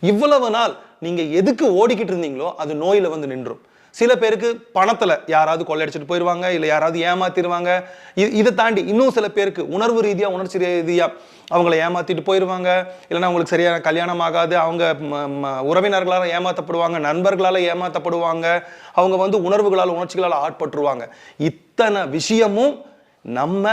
இவ்வளவு நாள் நீங்கள் எதுக்கு ஓடிக்கிட்டு இருந்தீங்களோ அது நோயில் வந்து நின்றும். சில பேருக்கு பணத்தில் யாராவது கொள்ளையடிச்சிட்டு போயிடுவாங்க இல்லை யாராவது ஏமாத்திடுவாங்க இதை தாண்டி இன்னும் சில பேருக்கு உணர்வு ரீதியாக உணர்ச்சி ரீதியாக அவங்கள ஏமாத்திட்டு போயிடுவாங்க இல்லைன்னா அவங்களுக்கு சரியான கல்யாணம் ஆகாது அவங்க ம- ம- உறவினர்களால ஏமாத்தப்படுவாங்க நண்பர்களால் ஏமாத்தப்படுவாங்க. அவங்க வந்து உணர்வுகளால் உணர்ச்சிகளால் ஆட்பட்டுருவாங்க. இத்தனை விஷயமும் நம்ம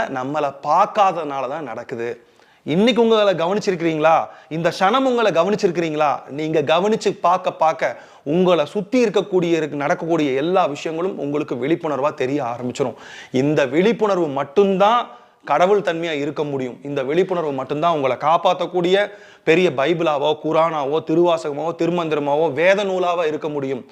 நம்மளை பார்க்காதனால தான் நடக்குது. இன்னைக்கு உங்களை கவனிச்சிருக்கிறீங்களா? இந்த க்ஷணம் உங்களை கவனிச்சிருக்கிறீங்களா? நீங்க கவனிச்சு பார்க்க பார்க்க உங்களை சுத்தி இருக்கக்கூடிய இருக்கு- நடக்கக்கூடிய எல்லா விஷயங்களும் உங்களுக்கு விழிப்புணர்வா தெரிய ஆரம்பிச்சிடும் இந்த விழிப்புணர்வு மட்டும்தான் கடவுள் தன்மையாக இருக்க முடியும். இந்த விழிப்புணர்வு மட்டும்தான் உங்களை காப்பாற்றக்கூடிய பெரிய பைபிளாவோ குரானாவோ திருவாசகமாவோ திருமந்திரமாவோ வேத நூலாவோ இருக்க முடியும்.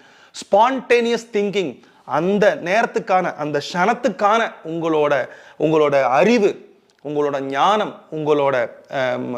ஸ்பான்டேனியஸ் திங்கிங் அந்த நேரத்துக்கான அந்த க்ஷணத்துக்கான உங்களோட உங்களோட அறிவு உங்களோட ஞானம் உங்களோட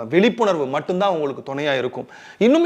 விழிப்புணர்வு மட்டும்தான் உங்களுக்கு துணையா இருக்கும். இன்னுமே